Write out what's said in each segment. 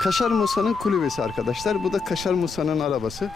Kaşar Musa'nın kulübesi arkadaşlar. Bu da Kaşar Musa'nın arabası.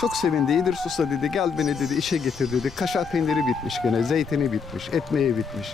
Çok sevindi. İdris Usta dedi gel beni dedi işe getir dedi. Kaşar peyniri bitmiş gene. Zeytini bitmiş. Ekmeği bitmiş.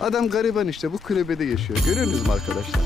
Adam gariban işte bu kulübede yaşıyor. Görüyorsunuz mu arkadaşlar?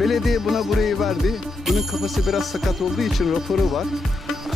Belediye buna burayı verdi. Bunun kafası biraz sakat olduğu için raporu var.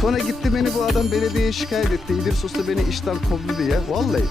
Sonra gitti beni bu adam belediyeye şikayet etti. İdris Usta beni işten kovdu diye. Vallahi.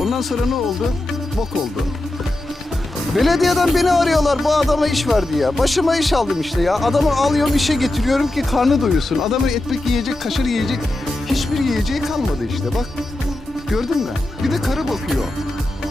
Ondan sonra ne oldu? Bok oldu. Belediyeden beni arıyorlar bu adama iş verdi ya. Başıma iş aldım işte ya. Adamı alıyorum işe getiriyorum ki karnı doyursun. Adamın ekmek yiyecek, kaşar yiyecek hiçbir yiyeceği kalmadı işte bak. Gördün mü? Bir de karı bakıyor.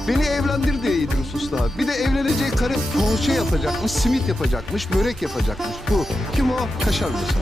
Beni evlendir diye İdris Usta. Bir de evleneceği karı poğaça yapacakmış, simit yapacakmış, börek yapacakmış. Bu. Kim o? Kaşar Musa.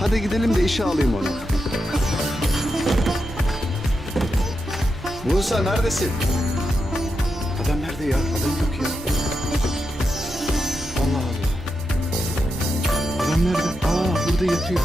Hadi gidelim de işe alayım onu. Musa neredesin? Nerede ya? Adam yok ya. Allah Allah. Adam nerede? Aa burada yatıyor.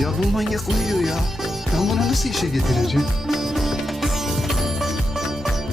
Ya bu manyak uyuyor ya. Ben bunu nasıl işe getireceğim?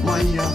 Manyak.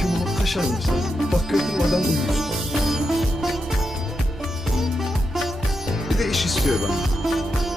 Kim o? Kaşar mısın? Bak gördün mü adam uyuyor. Bir de iş istiyor bana.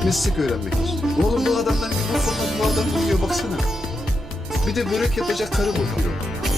Meslek öğrenmek istiyor. Oğlum bu adamdan bir. Bu adam uyuyor baksana. Bir de börek yapacak karı bakıyor.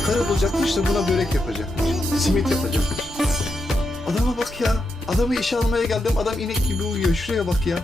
Karı bulacakmış da buna börek yapacakmış. Simit yapacakmış. Adama bak ya. Adamı işe almaya geldim. Adam inek gibi uyuyor. Şuraya bak ya.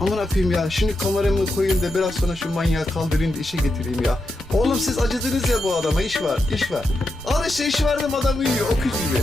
Aman yapayım ya. Şimdi kameramı koyayım da biraz sonra şu manyağı kaldırayım da işe getireyim ya. Oğlum siz acıdınız ya bu adama. iş var, iş var. Al işte iş verdim adam uyuyor. Okuz gibi.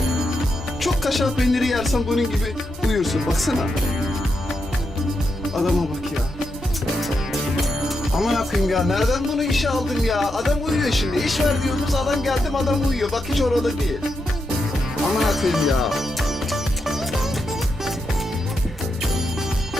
Çok kaşar peyniri yersen bunun gibi uyursun. Baksana. Adama bak ya. Akıyım ya nereden bunu işe aldım ya? Adam uyuyor şimdi. İş ver diyorsunuz adam geldim adam uyuyor. Bak hiç orada değil. Aman akıyım ya.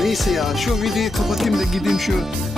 Neyse ya şu videoyu kapatayım da gideyim şu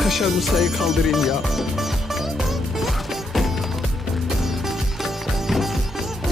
kaşar musayı kaldırayım ya.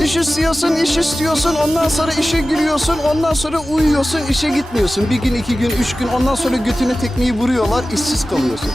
İş istiyorsun, iş istiyorsun, ondan sonra işe giriyorsun, ondan sonra uyuyorsun, işe gitmiyorsun. Bir gün, iki gün, üç gün, ondan sonra götüne tekmeyi vuruyorlar, işsiz kalıyorsun.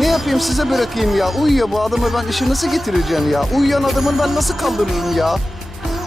Ne yapayım size bırakayım ya? Uyuyor bu adamı ben işe nasıl getireceğim ya? Uyuyan adamı ben nasıl kaldırırım ya?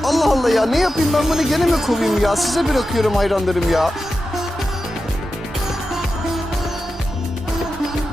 Allah Allah ya ne yapayım ben bunu gene mi kovayım ya? Size bırakıyorum hayranlarım ya.